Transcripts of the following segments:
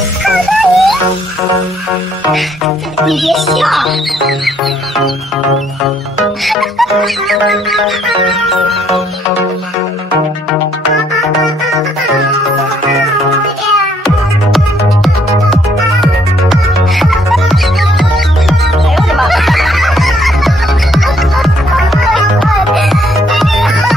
爸爸，你别笑。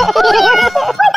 Oh,